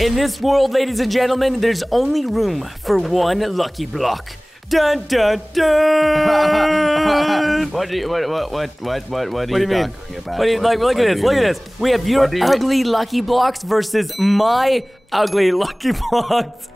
In this world, ladies and gentlemen, there's only room for one lucky block. Dun dun dun! What do you, what, what, what, what, what, what, What do you mean? talking about? What do you like? Look at this. Look at this. We have your What do mean? ugly lucky blocks versus my ugly lucky blocks.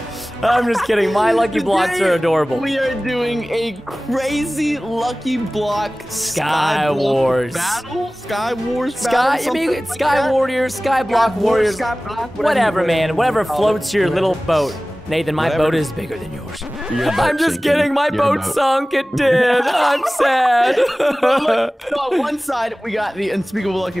I'm just kidding. My lucky blocks are adorable. We are doing a crazy lucky block Sky Wars. battle. Sky Wars Sky, battle. I mean, Sky? Warriors, Sky Block Warriors, Sky Block, whatever whatever, man. Whatever floats your little boat. Nathan, my Whatever. boat is bigger than yours. Your I'm just sinking. kidding. My Your boat boat. sunk. It did. I'm sad. So on one side we got the unspeakable lucky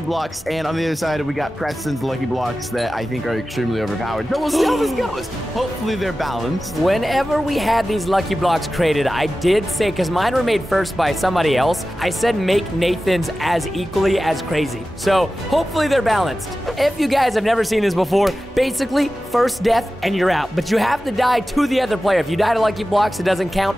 blocks, and on the other side we got Preston's lucky blocks that I think are extremely overpowered. So we'll see how this goes. Hopefully they're balanced. Whenever we had these lucky blocks created, I did say, because mine were made first by somebody else, I said make Nathan's as equally as crazy. So hopefully they're balanced. If you guys have never seen this before, basically, first death and you're out. But you have to die to the other player. If you die to lucky blocks, it doesn't count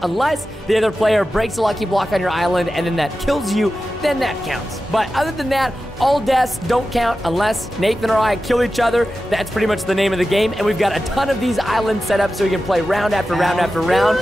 unless the other player breaks a lucky block on your island and then that kills you, then that counts. But other than that, all deaths don't count unless Nathan or I kill each other. That's pretty much the name of the game. And we've got a ton of these islands set up so we can play round after round after round.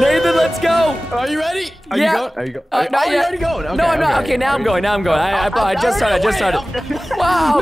Nathan, let's go. Are you ready? Are yeah. you going? Are you going? Uh, oh, not you're yet. already going. Okay, no, I'm not. okay. Okay, now I'm going. Now I'm going. I, I, I just started. I just started. Wow.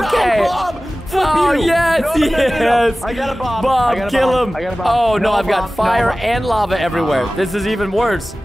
Okay. No, Bob, flip Oh you. yes, No, no, no, no, yes. I got a bomb. Bob, got a kill bomb. him. I got a bomb. Oh no, I've got bomb, fire and lava everywhere. Ah. This is even worse.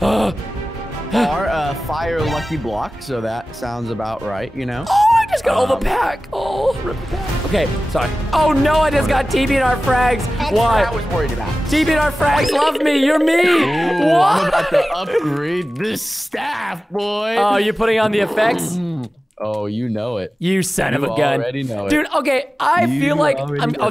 Our uh, fire lucky block, so that sounds about right, you know. Oh, I just got um, all the pack. Oh, rip the pack. Okay, sorry. Oh no, I just got TBNR frags. That's what I Why? was worried about. TBNR frags love me. You're me. Ooh, I'm about to upgrade this staff, boy. Oh, you're putting on the effects? Mm. Oh, you know it. You son of You a gun. already know it. Dude, okay, I You feel like I'm, oh,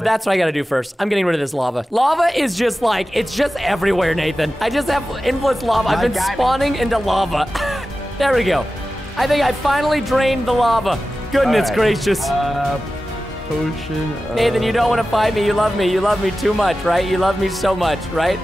that's what I gotta do first. I'm getting rid of this lava. Lava is just like, it's just everywhere, Nathan. I just have influence lava. I've been guy- spawning into lava. there we go. I think I finally drained the lava. Goodness All right. gracious. Uh, potion. Uh, Nathan, you don't want to fight me. You love me. You love me too much, right? You love me so much, right?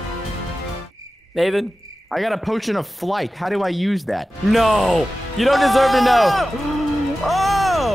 Nathan? I got a potion of flight. How do I use that? No. You don't deserve to know.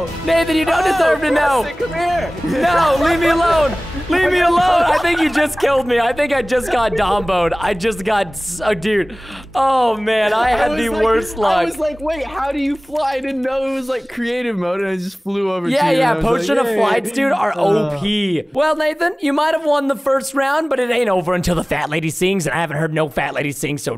Oh! Nathan, you don't deserve to know. Preston, Come here. No, leave me alone. Leave me alone. I think you just killed me. I think I just got domboed. I just got, oh, dude. Oh, man, I had was the like- worst luck. I was like, wait, how do you fly? I didn't know it was like creative mode, and I just flew over yeah, yeah, potion like, of "Hey." flights, dude, are Uh, OP. Well, Nathan, you might have won the first round, but it ain't over until the fat lady sings, and I haven't heard no fat lady sing, so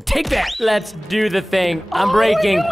take that. Let's do the thing. I'm breaking.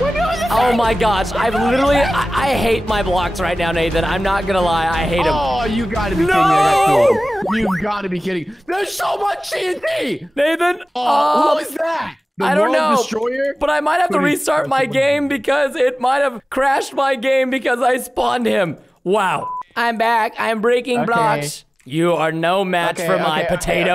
Oh my gosh, I've literally, I, I hate my blocks right now, Nathan. I'm not gonna lie, I hate them. Oh, you gotta be No! kidding me. I got. You've gotta be kidding. There's so much TNT. Nathan, Oh, um, what was that? The I don't World know, Destroyer? but I might have to What do you- restart my game because it might have crashed my game because I spawned him. Wow. I'm back. I'm breaking Okay. blocks. You are no match Okay, for my okay, okay, potato.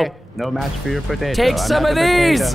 okay. No match for your potato. Take I'm some of the potato. these.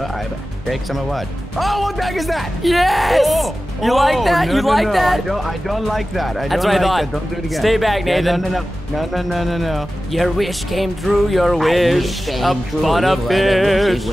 I- take some of what? Oh, what the heck is that? Yes! Oh, you oh, like that? no, you no, like no, that? I don't, I don't like that. I That's don't what I thought. That. Don't do it again. Stay back, Yeah, Nathan. No, no, no, no, no, no, no, no. Your wish came true, your wish. Upon a fish.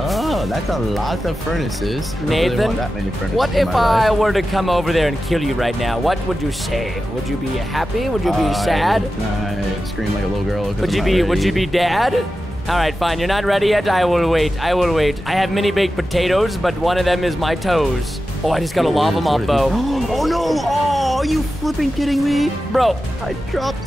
Oh, that's a lot of furnaces. Don't really Nathan, that many furnaces what if I life. were to come over there and kill you right now? What would you say? Would you be happy? Would you be I- sad? I uh, scream like a little girl. 'cause Would I'm you not be would you be dad? All right, fine. You're not ready yet. I will wait. I will wait. I have mini baked potatoes, but one of them is my toes. Oh, I just got a lava What mob bow. Oh no! Oh, are you flipping kidding me? Bro, I dropped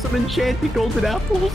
some enchanted golden apples.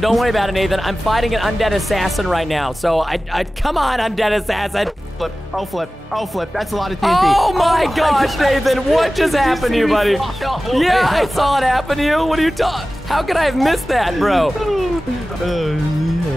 don't worry about it, Nathan. I'm fighting an undead assassin right now. So I, I come on, undead assassin. Flip. Oh flip. Oh flip. That's a lot of TNT. Oh, oh my gosh, Nathan, what just Did happened to you, buddy? fly all the Yeah, I saw it happen to you. What are you talking? How could I have missed that, bro? Oh,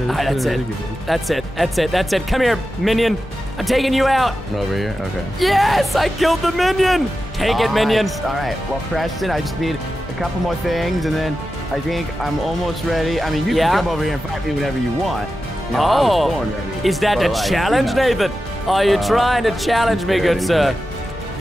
All right, that's it. That's it. That's it. That's it. Come here, minion. I'm taking you out. Over here. Okay. Yes, I killed the minion. Take it, minion. All right. Well, Preston, I just need a couple more things, and then I think I'm almost ready. I mean, you Yeah? can come over here and fight me whenever you want. You know, I born Oh, ready, is that a like, you challenge, know. Nathan? Are you Uh, trying to challenge me, good sir?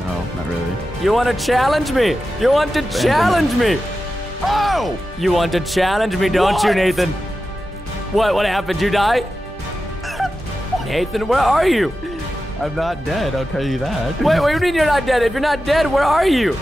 No, not really. You want to challenge me? You want to challenge me? Oh! You want to challenge me, don't you, Nathan? What? What happened? You die? Nathan, where are you? I'm not dead. I'll tell you that. Wait, what do you mean you're not dead? If you're not dead, where are you?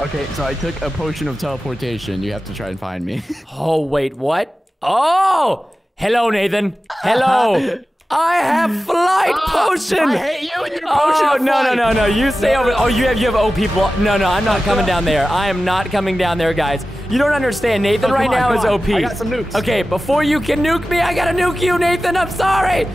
Okay, so I took a potion of teleportation. You have to try and find me. Oh, wait, what? Oh! Hello, Nathan. Hello. I have flight ah, potion. I hate you and your oh, potion Oh no no no no! You stay over. Oh, you have you have OP block. No no, I'm not coming down there. I am not coming down there, guys. You don't understand. Nathan Oh, right on, now is on. OP. I got some nukes. Okay, before you can nuke me, I gotta nuke you, Nathan. I'm sorry.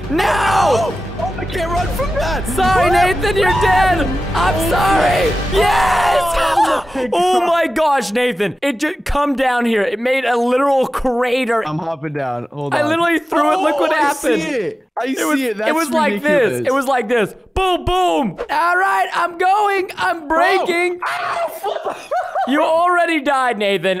No. Oh, I can't run from that. Sorry, Nathan, you're dead. I'm oh, sorry. Yes. Oh my Oh my gosh, Nathan! It just come down here. It made a literal crater. I'm hopping down. Hold on. I literally threw it. Look what Oh, I happened. See it. I It was, see it. That's it was like this. It was like this. Boom, boom. All right, I'm going. I'm breaking. Oh. You already died, Nathan.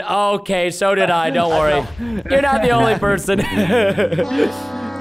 Okay, so did I. Don't worry. You're not the only person.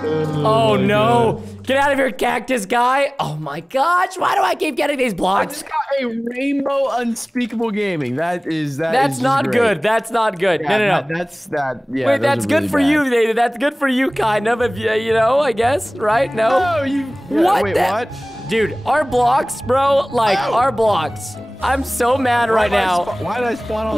Oh, oh no. Get out of here, cactus guy. Oh my gosh. Why do I keep getting these I blocks? just got a rainbow unspeakable gaming. That is that. That's is not great. good. That's not good. Yeah, no, no, that- no. that's that. Yeah. Wait, that's good really for bad. you, Nathan. That's good for you, kind of. If you, you know, I guess, right? No. Oh, you. yeah, What Wait, what? Dude, our blocks, bro, like Oh. our blocks. I'm so mad right Why did I now. why did I spawn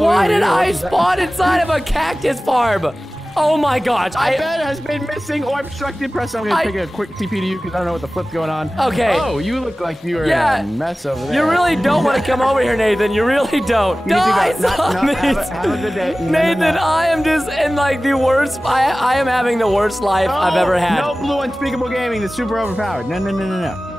Why did? I What is that? spawn inside of a cactus farm? Oh my god. My I, bed has been missing or obstructed. Press. I'm gonna I- take a quick TP to you because I don't know what the flip's going on. Okay. Oh, you look like you are Yeah. in a mess over there. you really don't want to come over here, Nathan. You really don't. You need to go. Not- not- have a- have a good day. No, no, Nathan, no. I am just in like the worst. I, I am having the worst life I've ever oh, had. No blue unspeakable gaming. That's super overpowered. No, no, no, no, no.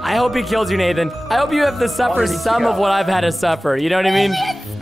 I hope he kills you, Nathan. I hope you have to suffer Why did he some go? of what I've had to suffer. You know what I mean?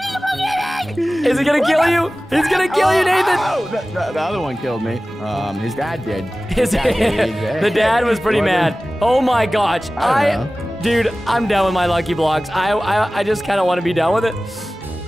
Is he gonna kill you? He's gonna kill you, Nathan. Oh, the, the, the other one killed me. Um, his dad did. His, dad did. the dad was pretty mad. Oh my gosh. I I, dude, I'm done with my lucky blocks. I I, I just kind of want to be done with it.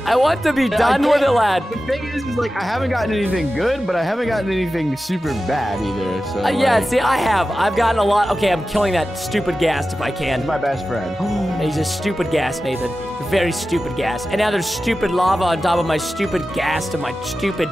I want to be done with it, lad. The thing is, is like I haven't gotten anything good, but I haven't gotten anything super bad either. So Uh, yeah, see, I have. I've gotten a lot. Okay, I'm killing that stupid ghast if I can. he's my best friend. He's a stupid gas, Nathan. Very stupid gas. And now there's stupid lava on top of my stupid gas and my stupid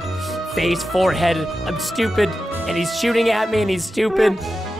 face, forehead. I'm stupid. And he's shooting at me and he's stupid.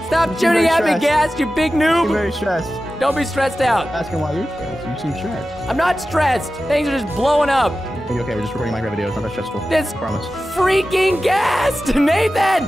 Stop shooting at me, stressed. gas, you big noob. I'm very stressed. Don't be stressed out. Asking why you're stressed. You seem stressed. I'm not stressed. Things are just blowing up. Are you okay? We're just recording Minecraft videos. Not that stressful. This Promise. freaking gas, Nathan.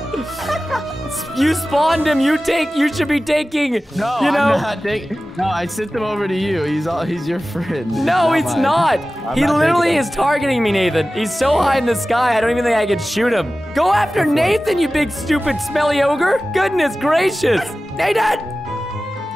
you spawned him. You take. You should be taking. No, you know. I'm not taking. No, I sent them over to you. He's all. He's your friend. No, it's mine. not. He not literally is targeting me, Nathan. He's so high in the sky, I don't even think I can shoot him. Go after Nathan, you big stupid smelly ogre. Goodness gracious. Nathan!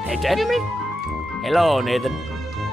Nathan? Hello, Nathan.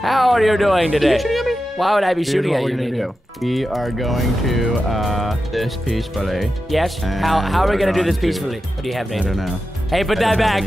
How are you doing today? shooting at me? Why would I be Here's shooting what at we're you, gonna Nathan? do. We are going to uh this peacefully. Yes? How, And how are we we're gonna do this going to- peacefully? What do you have, Nathan? I don't know. Hey, put I that back.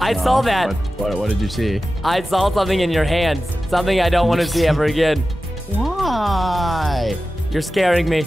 I No, saw that. What, what, what did you see? I saw something in your hands. Something I don't want to see ever again. Why? You're scaring me.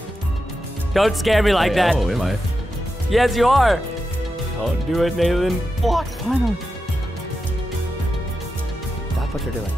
Don't scare me like that. Oh, am I? Yes, you are. Don't do it, Nathan. What? finally. What you're doing.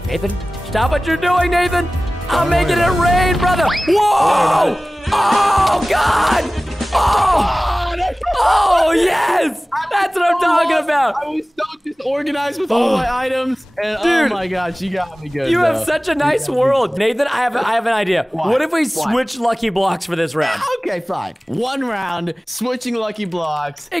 Nathan, stop what you're doing, Nathan. I'm making it rain, brother. Whoa! Oh, God! Oh! Oh, yes! That's what I'm talking oh, about. I was so disorganized with all oh, my items, and oh my gosh, you got me good. You have such a nice world. Nathan, I have, I have an idea. What? What if we What? switch lucky blocks for this round? Okay, fine. One round, switching lucky blocks. It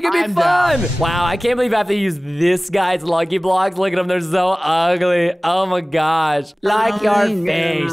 could be I'm fun. down. Wow, I can't believe I have to use this guy's lucky blocks. Look at them, they're so ugly. Oh my gosh. Like oh, your Oh, face.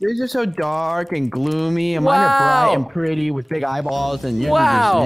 yeah. They're so dark and gloomy, and mine are bright and pretty with big eyeballs. And are Wow.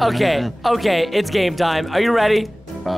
Okay, okay, it's game time. Are you ready? Uh,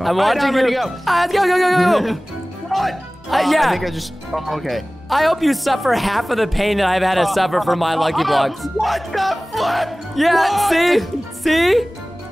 I'm I'm watching ready you. to go. Let's go, go, go, go, go. what? Uh, yeah. I think I just. Oh, okay. I hope you suffer half of the pain that I've had to suffer from my lucky blocks. What the flip? Yeah, What? see? See?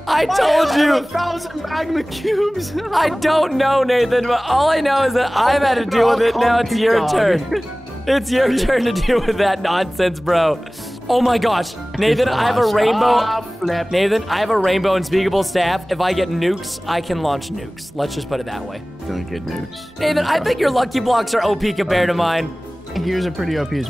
I I told have you. A thousand magma cubes. I don't know, Nathan, but all I know is that I've had to deal with it. Now it's your turn. It's your turn to deal with that nonsense, bro. Oh my gosh. Nathan, I have a rainbow. Ah. Nathan, I have a rainbow unspeakable staff. If I get nukes, I can launch nukes. Let's just put it that way. Don't get nukes. Nathan, I think your lucky blocks are OP compared to mine. Think yours are pretty OP as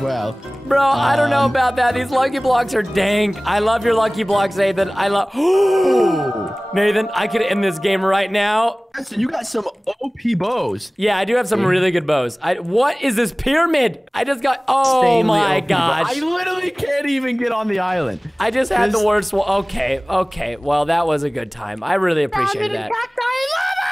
well. Bro, I don't know Um, about that. These lucky blocks are dank. I love your lucky blocks, Nathan. I love. Nathan, I could end this game right now. Preston, you got some OP bows. Yeah, I do have some really good bows. I, what is this pyramid? I just got. Oh Insanely my OP bow. I literally can't even get on the island. I just had This- the worst one. Okay, okay. Well, that was a good time. I really appreciate that. What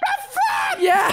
the fuck? Yeah,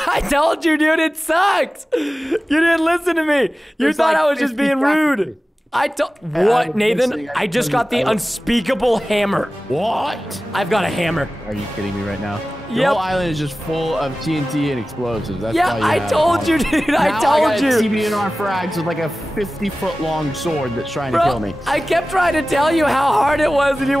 I told you, dude. It sucked. You didn't listen to me. You There's thought like I was just being fractures. rude. I told. I What, was Nathan? listening. I just got the unspeakable hammer. What? I've got a hammer. Are you kidding me right now? The Yep. whole island is just full of TNT and explosives. That's Yeah, why you I have told all- you, dude. I Now told got you. a TBNR frags with like a 50 foot long sword that's trying to kill Bro, me. I kept trying to tell you how hard it was, and you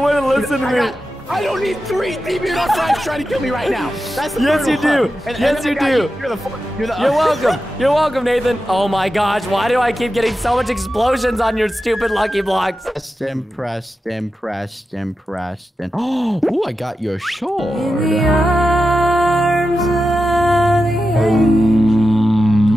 wouldn't listen to I, me. Got- I don't need three TBNR frags trying to kill me right now. That's the Yes, you do. And- and Yes, then you I got do. You're the. fourth- You're the. You're welcome. You're welcome, Nathan. Oh my gosh, why do I keep getting so much explosions on your stupid lucky blocks? Preston, Preston, Preston, Preston. Oh, ooh, I got your sword.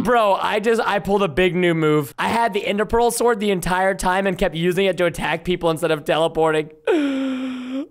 Bro, I just I pulled a big new move. I had the Ender Pearl sword the entire time and kept using it to attack people instead of teleporting.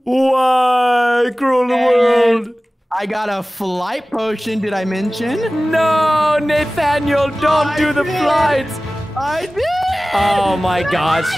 Why, cruel world? I got a flight potion. Did I mention? No, Nathaniel, don't I do the did. flights. I did. Oh my gosh.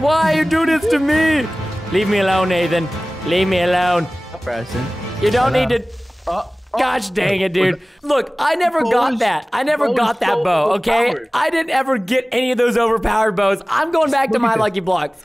Why are you do this to me? Leave me alone, Nathan. Leave me alone. Preston. You don't need to. Oh. Gosh dang it, dude. Look, I never got that. I never got that so bow, okay? overpowered. I didn't ever get any of those overpowered bows. I'm going back to my lucky blocks.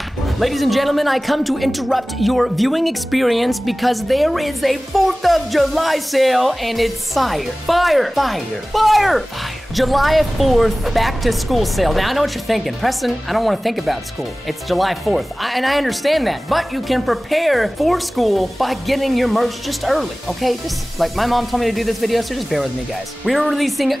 Ladies and gentlemen, I come to interrupt your viewing experience because there is a 4th of July sale and it's fire. Fire! Fire! Fire! Fire! July 4th, back to school sale. Now, I know what you're thinking. Preston, I don't want to think about school. It's July 4th. I, and I understand that. But you can prepare for school by getting your merch just early, okay? This, like, my mom told me to do this video, so just bear with me, guys. We are releasing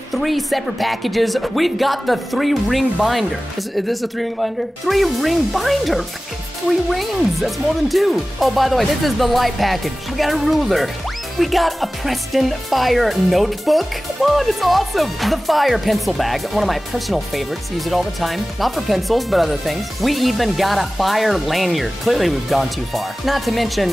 three separate packages. We've got the three ring binder. Is, is this a three ring binder? Three ring binder. Three rings. That's more than two. Oh, by the way, this is the light package. We got a ruler. We got a Preston Fire notebook. Come on, it's awesome. The Fire pencil bag, one of my personal favorites. Use it all the time. Not for pencils, but other things. We even got a Fire lanyard. Clearly, we've gone too far. Not to mention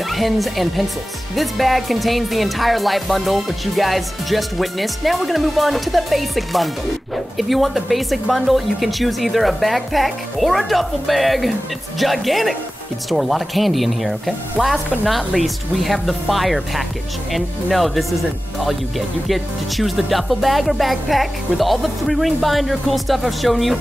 pens and pencils. This bag contains the entire light bundle, which you guys just witnessed. Now we're gonna move on to the basic bundle. If you want the basic bundle, you can choose either a backpack or a duffel bag. It's gigantic. Can store a lot of candy in here, okay? Last but not least, we have the fire package. And no, this isn't all you get. You get to choose the duffel bag or backpack with all the three ring binder, cool stuff I've shown you,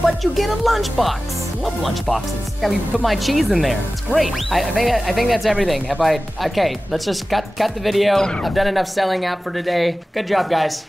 but you get a lunchbox. Love lunchboxes. I mean, put my cheese in there. It's great. I, I think I think that's everything. Have I? Okay, let's just cut cut the video. I've done enough selling out for today. Good job, guys.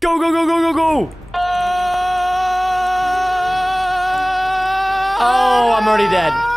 Go go go go go go! Oh, I'm already dead.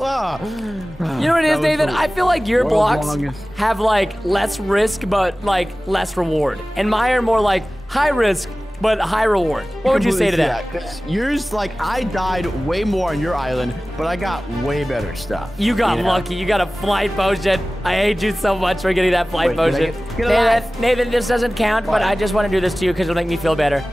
You know what it is, Nathan? I feel like your blocks longest. have like less risk, but like less reward. And mine are more like high risk, but high reward. What would you say to that? 'cause yours, like, I died way more on your island, but I got way better stuff. You got know? lucky. You got a flight potion. I hate you so much for getting that flight Wait, potion. get- get Nathan. Nathan, this doesn't count, but I just want to do this to you because it'll make me feel better.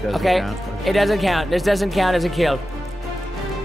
Doesn't okay? count. It doesn't count. This doesn't count as a kill.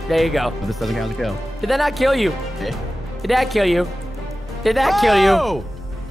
There you go. But this doesn't count as a kill. Did that not kill you? Okay. Did that kill you? Did that kill you? Oh!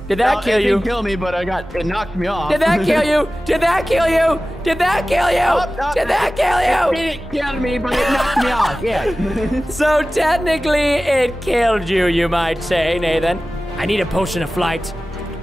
Did that Well, kill it you? didn't kill me, but I got it knocked me off. Did that kill you? Did that kill you? Did that kill you? Nope, nope. Did that kill It you? didn't kill me, but it knocked me off. Yeah. So technically, it killed you, you might say, Nathan. I need a potion of flight.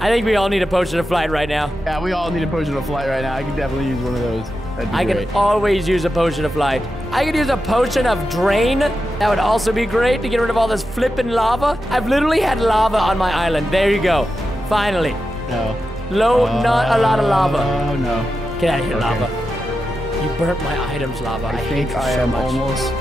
I think we all need a potion of flight right now. yeah, we all need a potion of flight right now. I could definitely use one of those. I great. can always use a potion of light. I could use a potion of drain. That would also be great to get rid of all this flippin' lava. I've literally had lava on my island. There you go. Finally. No. Low, oh, not a lot of lava. Oh no. Get out of here, Okay. lava. You burnt my items, lava. I, I think I so am much. almost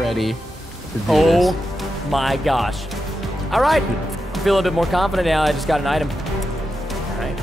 ready to do Oh this. my gosh. All right. I feel a bit more confident now. I just got an item. All right.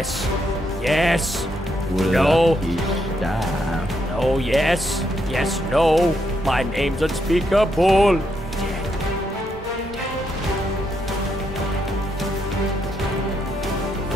Oh, yes. Yes. No. Lucky. No, yes. Yes, no. My name's unspeakable.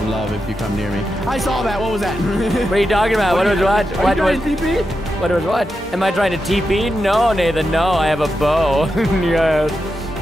love if you come near me. I saw that. What was that? What are you talking about? What was what? Are What you was trying to TP? what was what? Am I trying to TP? No, Nathan. No, I have a bow. yes.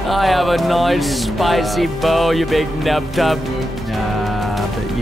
I have a oh, nice you spicy bow, you big nub tub.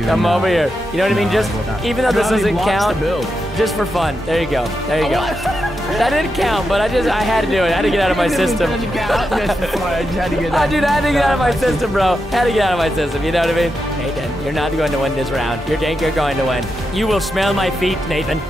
You. Come over here. You know what I mean? Just I even though this don't have any doesn't count, just for fun. There you go. There you go. That didn't count, but I just I had to do it. I had to get out of my system. Just for fun. I just had to get I dude, I had to get out of my system, bro. Had to get out of my system. You know what I mean? Nathan, you're not going to win this round. You think you're going to win? You will smell my feet, Nathan.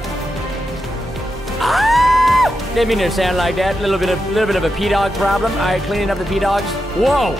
Ah! Didn't mean to sound like that. A little bit of, little bit of a P dog problem. All right, cleaning up the P dogs. Whoa!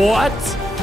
What?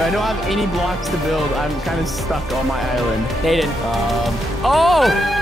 I don't have any blocks to build. I'm kind of stuck on my island. Nathan. Um, Oh!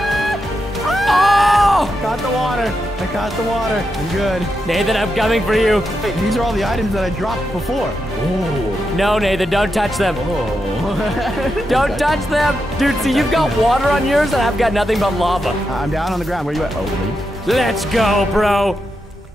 Oh! got the water. I caught the water. I'm good. Nathan, I'm coming for you. Wait, these are all the items that I dropped before. Oh. No, Nathan, don't touch them. Oh. Don't touch them. Dude, see, you've got water on yours, and I've got nothing but lava. I'm down on the ground. Where you at? Oh, leave. Let's go, bro.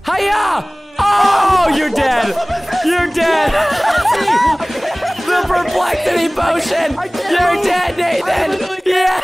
Hiya! Oh, you're dead. You're dead. The perplexity potion. You're dead, Nathan. Yeah.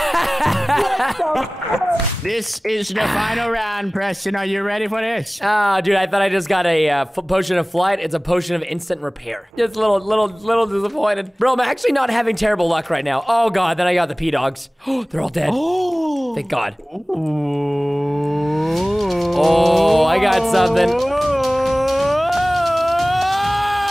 This is the final round, Preston. Are you ready for this? Ah, dude, I thought I just got a uh, f- potion of flight. It's a potion of instant repair. Just a little, little, little disappointed. Bro, I'm actually not having terrible luck right now. Oh, God, then I got the P dogs. Oh, they're all dead. Oh. Thank God. Oh, Oh, I got something.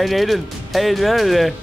Hey, Nathan. Hey, Nathan.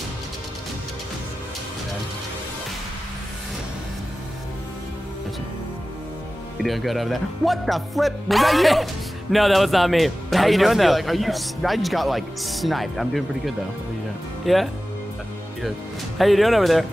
You doing good over there? What the flip? Was that you? no, that was not me. But how you doing, about to be though? Like, are you? I just got like sniped. I'm doing pretty good though. What are you doing? yeah? How you doing over there?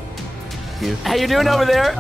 You? How you doing over there?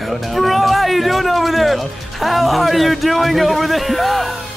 No, no, Bro, how you doing over there? How are you doing over there?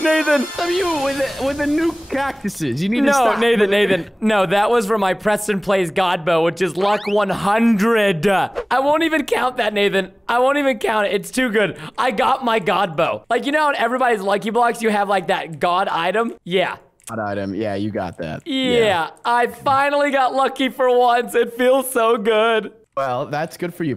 Nathan. Some of you with the, with the new cactuses. You need to stop. No. Nathan, Nathan. No, that was from my PrestonPlayz Godbow, which is luck 100. I won't even count that, Nathan. I won't even count it. It's too good. I got my Godbow. Like, you know, on everybody's Lucky Blocks, you have like that God item? Yeah. Item. Yeah, you got that. Yeah, Yeah. I finally got lucky for once. It feels so good. Well, that's good for you,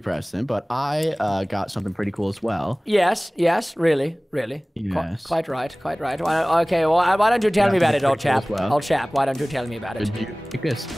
Preston. But I uh, got something pretty cool as well. Yes, yes, really, really. Qu- Yes. quite right, quite right. Why, okay, well, why don't you tell Yeah, me about it, old pretty cool chap? well. Old chap, why don't you tell me about it? Take this?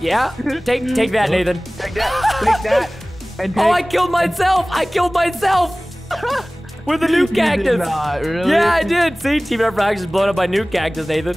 Yeah? Take take that, Nathan. Take that. Take that. And take. Oh, I killed myself! I killed myself! With the nuke cactus! not, really? Yeah, I did. See, Team Air Frax is blown up by nuke cactus, Nathan.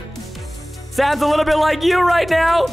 Sounds a little bit like you right now.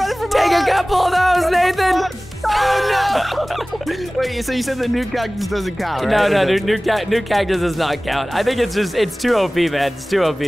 I'm ready Take a couple of those, Nathan. Oh no! Wait, so you said the new cactus doesn't count, right? No, no, does nuke, nuke, ca- nuke cactus does not count. I think it's just, it's too OP, man. It's too OP.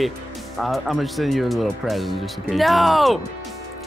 Uh, I'm gonna send you a little present just in case. you No! want-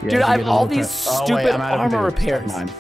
Yeah, Dude, I have all these pre- Oh, wait, stupid I'm out of armor potatoes. repairs. Never.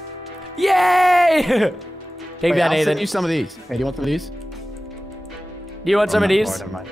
Yay! Take Wait, that, I'll Nathan. send you some of these. Hey, do you want some of these? Do you want some Oh, of these? oh, never mind.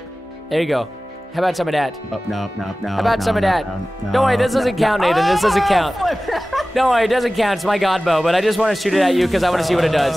There you go. How about some of that? Oh, no, no, no. How about no, some of no, that? No, Don't worry, no, this doesn't no. count, Nathan. This doesn't count. no, Don't it doesn't count. It's my god bow, but I just want to shoot it at you because I want to see what it does.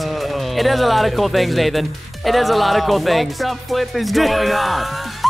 It does a lot of cool things, Nathan. It does a lot of cool oh, things. What the flip is going on?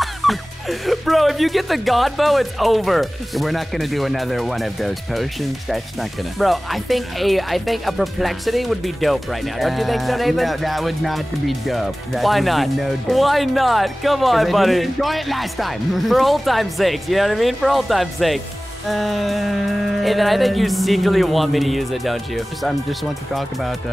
Bro, if you get the god bow, it's over. We're not gonna do another one of those potions. That's not gonna. Bro, I think a I think a perplexity would be dope right now. Don't you think so, Uh, Nathan? No, that would not be dope. That Why not? No dope. Why not? Come I on, didn't buddy. enjoy it last time. For old time's sakes, you know what I mean? For old time's sake. Nathan, I think you secretly want me to use it, don't you? Just, I'm just want to talk about uh,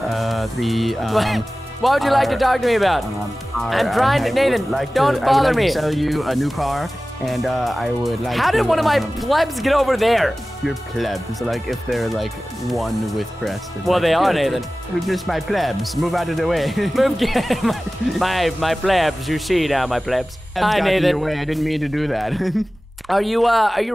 uh, the. Um, what would you like to talk to me about? um, our- I'm trying to- I Nathan, like don't would bother like me. To sell you a new car, and uh, I would like. How did to, one of my um, plebs get over there? your plebs, like if they're like one with Preston. Well, like, they are, Nathan. We're just my plebs. Move out of the way. Move, my, my my plebs. You see now, my plebs. Hi, Got in your Nathan. way. I didn't mean to do that. Are you uh are you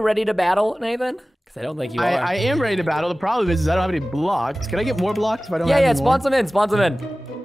ready to battle, Nathan? Because I don't think you I, are. I am ready to battle. The problem is, is I don't have any blocks. Can I get more blocks if I don't yeah, have yeah. any more? Spawn some in. Spawn some in.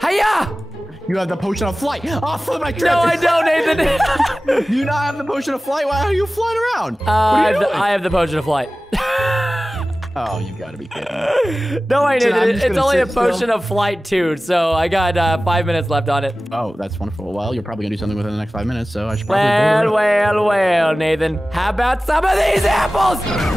Hiya! You have the potion of flight. Oh, flip my No, I don't, Nathan. uh, Do you not have the potion of flight? Why are you flying around? I, what are have you the. I have the potion of flight. Oh, you gotta be kidding. No, I didn't. It- It's only a still. potion of flight too, so I got uh, five minutes left on it. Oh, that's wonderful. Well, you're probably gonna do something within the next five minutes, so I should probably. Well, board it up. well, well, Nathan. How about some of these apples?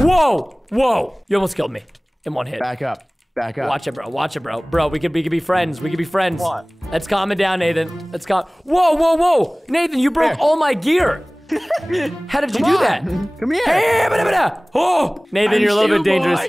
Whoa, whoa! You almost killed me in one hit. Back up. Back up. Watch it, bro. Watch it, bro. Bro, we could we could be friends. We could be friends. What? Let's calm it down, Nathan. Let's calm. Whoa, whoa, whoa! Nathan, you broke Here. all my gear. How did you Come do that? Come here. Hey, bada, bada. Oh, Nathan, you're a little bit dangerous.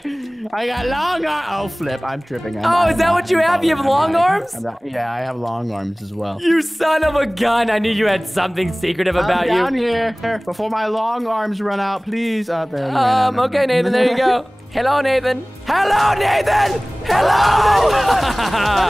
I got long arms. Oh, flip. I'm tripping. I'm, Oh, I'm is that what you I'm have? You have long arms? Not- yeah, I have long arms as well. You son of a gun! I knew you had something secretive about I'm down you. here before my long arms run out, please. Up there. Um, okay, Nathan, there you go. Hello, Nathan. Hello, Nathan. Hello.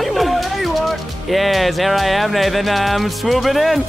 There you are, there you are. yes, here I am, Nathan. I'm swooping in.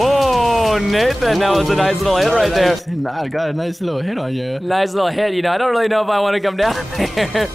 Oh, Nathan, that was a nice little hit right there. there. I got a nice little hit on you. Nice little hit. You know, I don't really know if I want to come down there.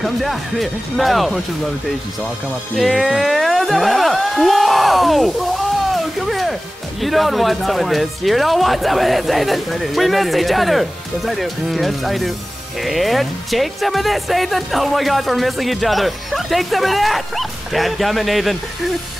Come down here. No. I have a of levitation, so I'll come up to you. Uh, yeah. Whoa! Whoa, come here. You don't want some of this. You don't want some of this, Nathan. We miss each other. Yes, I do. Yes, I do. Here, mm-hmm. take some of this, Nathan. Oh my gosh, we're missing each other. Take some of that. Dad, come it, Nathan.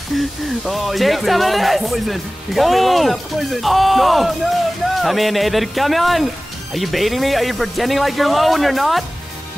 Oh, you Take got me some of this. Poison. You got me low Oh. poison. Oh. No, no, no. Come in, Nathan. Come on. Are you baiting me? Are you pretending like you're low when you're not?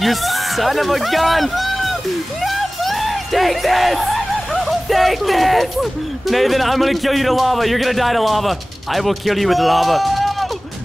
You son of a gun. Take this. Take this. Nathan, I'm gonna kill you to lava. You're gonna die to lava. I will kill you with lava.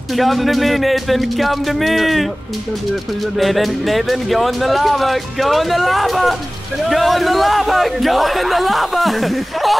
Come to me, Nathan. Come to me. Please don't do it. Please don't do it. Nathan, Nathan, go in the lava. Go in the lava. Go in the lava. Go in the lava.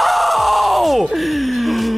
Oh!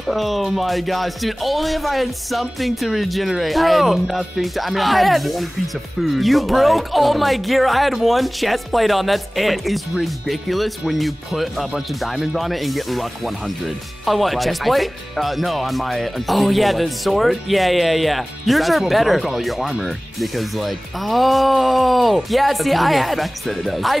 Oh my gosh, dude! Only if I had something to regenerate. I had nothing to. I mean, I, I had, had- one piece of food. You broke like, all uh, my gear. I had one chest plate on. That's it. It's ridiculous when you put a bunch of diamonds on it and get luck 100. On what? Like, chest plate? think- uh, no, on my. Oh yeah, the lucky sword. Yeah, yeah, yeah. Yours are better. broke all your armor because like Oh, yeah. See, I had that it does. I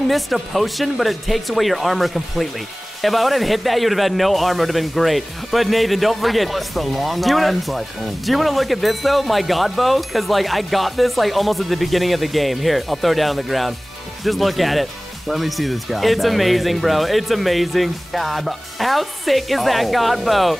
missed a potion, but it takes away your armor completely. If I would have hit that, you would have had no armor. It Would have been great. But Nathan, don't forget. Plus the long Do you wanna- arms, like oh, Do you want to look at this though, my god bow? Cause like I got this like almost at the beginning of the game. Here, I'll throw it down on the ground. Just look at it. let me see this guy. It's amazing, bro. It's amazing. God, but How sick is that Oh. god bow?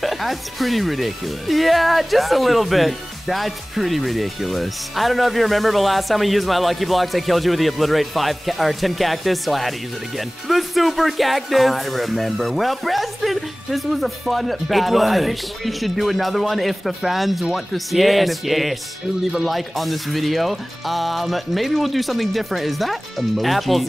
that's pretty ridiculous. yeah, just a little bit. That's pretty ridiculous. I don't know if you remember, but last time I used my lucky blocks, I killed you with the obliterate five ca- or ten cactus, so I had to use it again. The super cactus. I remember. Well, Preston, this was a fun battle. I was. think we should do another one if the fans want to see it. And if yes. They do leave a like on this video. Um, maybe we'll do something different. Is that emoji? Apples,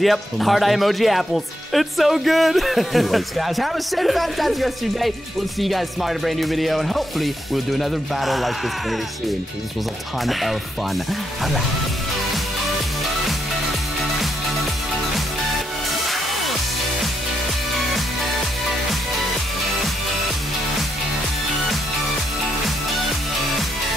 yep. hard eye emoji. emoji apples. It's so good. Anyways, guys, have a safe, fantastic rest of your day. We'll see you guys tomorrow in a brand new video, and hopefully we'll do another battle like this very soon. 'Cause This was a ton of fun.